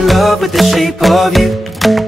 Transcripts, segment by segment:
in love with the shape of you.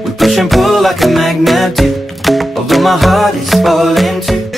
We push and pull like a magnet do. Although my heart is falling too.